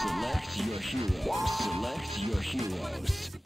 Select your heroes. Select your heroes.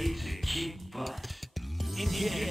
Ready to kick butt. Engage.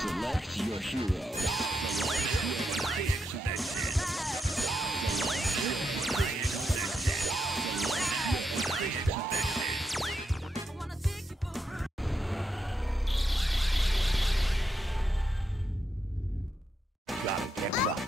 Select your hero. Gotta get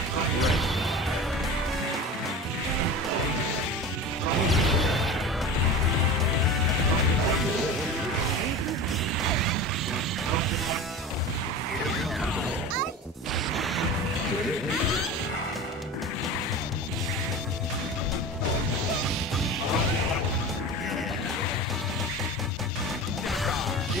A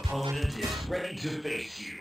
opponent is ready to face you.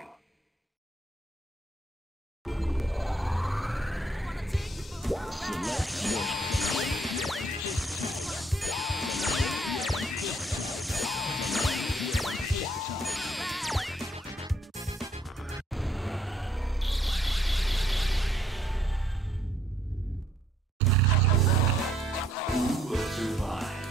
Select your